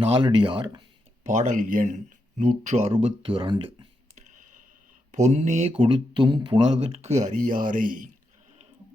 நாலடியார் பாடல் எண் நூற்று அறுபத்து இரண்டு. பொன்னே கொடுத்தும் புணர்தற்கு அறியாரை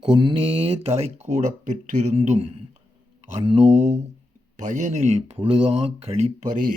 கொன்னே தலைக்கூடப் பெற்றிருந்தும் அன்னோ பயனில் பொழுதா கழிப்பரே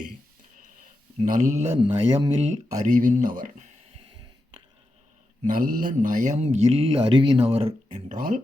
நல்ல நயமில் அறிவின் அவர் நல்ல நயம் இல் அறிவினவர் என்றால்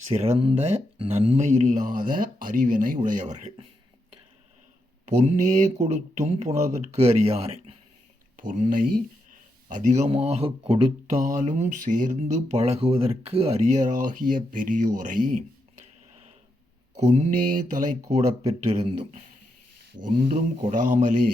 சிறந்த நன்மையில்லாத அறிவினை உடையவர்கள். பொன்னே கொடுத்தும் புனதற்கு அறியாரை. பொன்னை அதிகமாக கொடுத்தாலும் சேர்ந்து பழகுவதற்கு அரியராகிய பெரியோரை கொன்னே தலை கூட பெற்றிருந்தும். ஒன்றும் கொடாமலே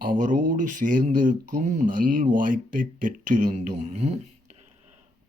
அவரோடு சேர்ந்திருக்கும் நல் வாய்ப்பை பெற்றிருந்தும்.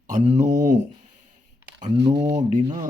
அன்னோ அன்னோ அப்படின்னா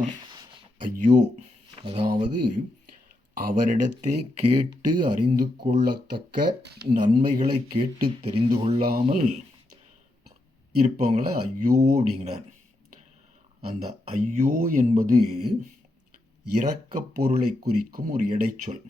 ஐயோ அதாவது அவரிடத்தே கேட்டு அறிந்து கொள்ளத்தக்க நன்மைகளை கேட்டு தெரிந்து கொள்ளாமல் இருப்பவங்களை ஐயோ அப்படிங்கிறார். அந்த ஐயோ என்பது இரக்கப் பொருளை குறிக்கும் ஒரு இடைச்சொல்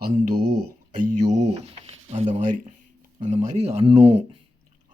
அந்தோ ஐயோ அந்த மாதிரி அந்த மாதிரி அன்னோ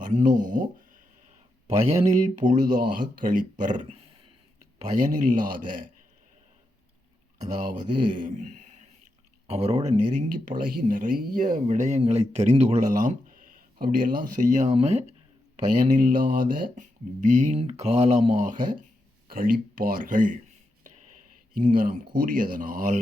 அன்னோ பயனில் பொழுதாக கழிப்பர். பயனில்லாத அதாவது அவரோட நெருங்கி பழகி நிறைய விடயங்களை தெரிந்து கொள்ளலாம். அப்படியெல்லாம் செய்யாமல் பயனில்லாத வீண் காலமாக கழிப்பார்கள். இங்கு நாம் கூறியதனால்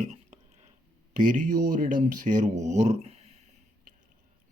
பெரியோரிடம் சேர்வோர்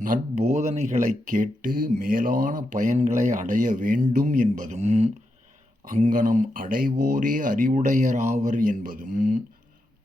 நட்போதனைகளை கேட்டு மேலான பயன்களை அடைய வேண்டும் என்பதும் அங்கனம் அடைவோரே அறிவுடையராவர் என்பதும்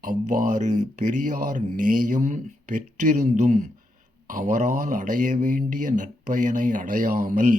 அவ்வாறு பெரியார் நேயம் பெற்றிருந்தும் அவரால் அடைய வேண்டிய நற்பயனை அடையாமல்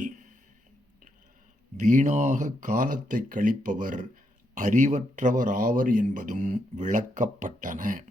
வீணாக காலத்தை கழிப்பவர் அறிவற்றவராவர் என்பதும் விளக்கப்பட்டன.